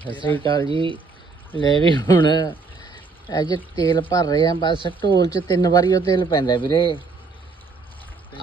ਸਤਿ ਸ੍ਰੀ ਅਕਾਲ ਜੀ। ਲੈ ਵੀ ਹੁਣ ਅੱਜ ਤੇਲ ਭਰ ਰਹੇ ਆ ਬਸ ਢੋਲ 'ਚ ਤਿੰਨ ਵਾਰੀ ਉਹ ਤੇਲ ਪੈਂਦਾ ਵੀਰੇ।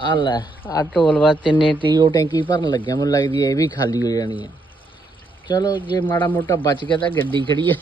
ਆ ਲੈ ਆ ਢੋਲ ਵਾ ਤਿੰਨੇ ਟੀ ਉਹ ਟੈਂਕੀ ਭਰਨ ਲੱਗਿਆ ਮੈਨੂੰ ਲੱਗਦੀ ਇਹ ਵੀ ਖਾਲੀ ਹੋ ਜਾਣੀ ਹੈ ਚਲੋ ਜੇ ਮਾੜਾ ਮੋਟਾ ਬਚ ਗਿਆ ਤਾਂ ਗੱਡੀ ਖੜੀ ਹੈ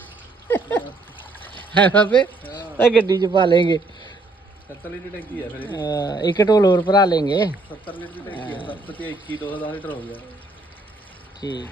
ਹੈ ਬਾਬੇ ਤਾਂ ਗੱਡੀ 'ਚ ਪਾ ਲੇਂਗੇ 70 ਲੀਟਰ ਟੈਂਕੀ ਹੈ ਫਿਰ ਅਹ ਇੱਕ ਢੋਲ ਹੋਰ ਭਰਾ ਲੇਂਗੇ 70 ਲੀਟਰ ਦੀ ਟੈਂਕੀ ਹੈ 7 ਤੇ 21 2000 ਲੀਟਰ ਹੋ ਗਿਆ। ਠੀਕ।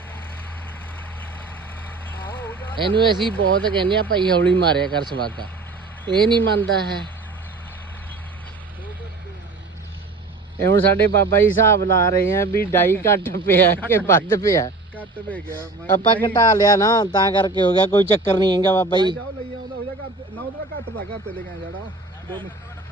ਇਹਨੂੰ ਅਸੀਂ ਬਹੁਤ ਕਹਿੰਦੇ ਆ ਭਾਈ ਹੌਲੀ ਮਾਰਿਆ ਕਰ ਸਵਾਗਾ। ਇਹ ਨਹੀਂ ਮੰਨਦਾ ਹੈ। ਇਹ ਹੁਣ ਸਾਡੇ ਬਾਬਾ ਜੀ ਹਿਸਾਬ ਲਾ ਰਹੇ ਆ ਵੀ ਡਾਈ ਘੱਟ ਪਿਆ ਕਿ ਵੱਧ ਪਿਆ। ਘੱਟ ਵੇ ਗਿਆ। ਆਪਾਂ ਘਟਾ ਲਿਆ ਨਾ ਤਾਂ ਕਰਕੇ ਹੋ ਗਿਆ ਕੋਈ ਚੱਕਰ ਨਹੀਂ ਹੈਗਾ ਬਾਬਾ ਜੀ। ਜਾਓ ਲਈ ਆਉਂਦਾ ਹੋ ਜਾ ਘਰ ਤੇ ਨਾ ਉਹਦਾ ਘੱਟ ਦਾ ਘਰ ਤੇ ਲੈ ਗਿਆ ਜਿਹੜਾ। ਦੋ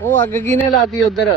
ਉਹ ਅੱਗ ਕਿਹਨੇ ਲਾਤੀ ਉਧਰ?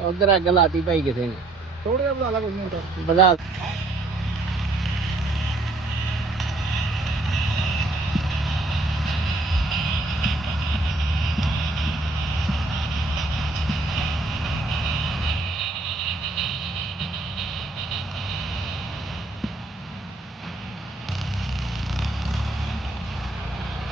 ਉਧਰ ਅੱਗ ਲਾਤੀ ਭਾਈ ਕਿਸੇ ਨੇ। ਥੋੜਾ ਜਿਹਾ ਬਣਾ ਲਾ ਕੁਝ ਨਹੀਂ ਤਾਂ। ਵਧਾ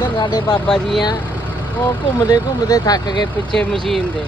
ਉੱਧਰ ਸਾਡੇ ਬਾਬਾ ਜੀ ਆ ਉਹ ਘੁੰਮਦੇ ਘੁੰਮਦੇ ਥੱਕ ਗਏ ਪਿੱਛੇ ਮਸ਼ੀਨ ਦੇ।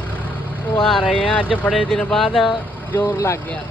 ਉਹ ਆ ਰਹੇ ਆ ਅੱਜ ਬੜੇ ਦਿਨ ਬਾਅਦ ਜ਼ੋਰ ਲੱਗ ਗਿਆ।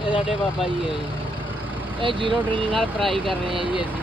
ਇਹ ਸਾਡੇ ਬਾਬਾ ਜੀ ਹੈ ਜੀ। ਇਹ ਜ਼ੀਰੋ ਡਰਿਲ ਨਾਲ ਫਰਾਈ ਕਰ ਰਹੇ ਆ ਜੀ ਅਸੀਂ।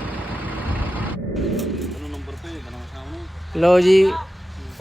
ਲੋ ਜੀ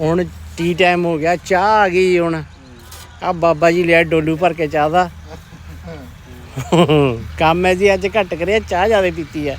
ਹੁਣ ਟੀ ਟਾਈਮ ਹੋ ਗਿਆ ਚਾਹ ਆ ਗਈ ਹੁਣ। ਆ ਬਾਬਾ ਜੀ ਲਿਆ ਡੋਲੂ ਭਰ ਕੇ ਚਾਹ ਦਾ। ਕੰਮ ਹੈ ਜੀ ਅੱਜ ਘੱਟ ਕਰਿਆ ਚਾਹ ਜ਼ਿਆਦਾ ਪੀਤੀ ਹੈ।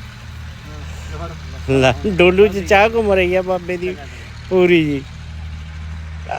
ਲੈ, ਡੋਲੂ ਚ ਚਾਹ ਘੁੰਮ ਰਹੀ ਹੈ ਬਾਬੇ ਦੀ ਪੂਰੀ ਜੀ।